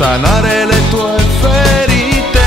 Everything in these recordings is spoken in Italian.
sanare le tue ferite.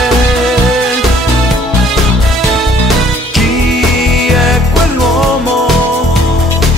Chi è quell'uomo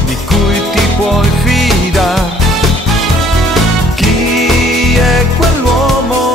di cui ti puoi fidare? Chi è quell'uomo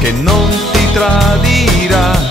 che non ti tradirà?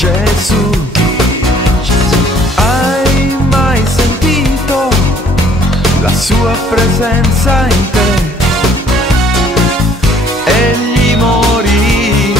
Gesù. Hai mai sentito la sua presenza in te? Egli morì,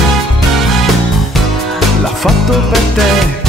l'ha fatto per te,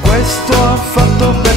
questo ha fatto per te.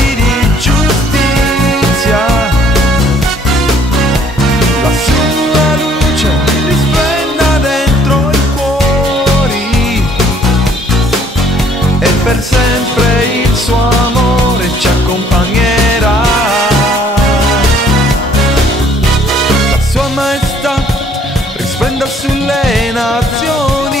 Sulle nazioni.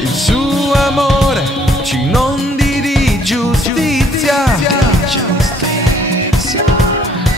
Il suo amore ci inondi di giustizia.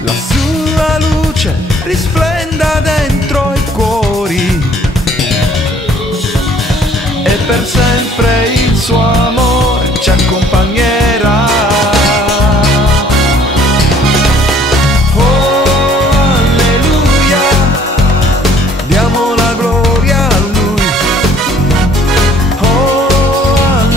La sua luce risplenda dentro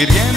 Yeah.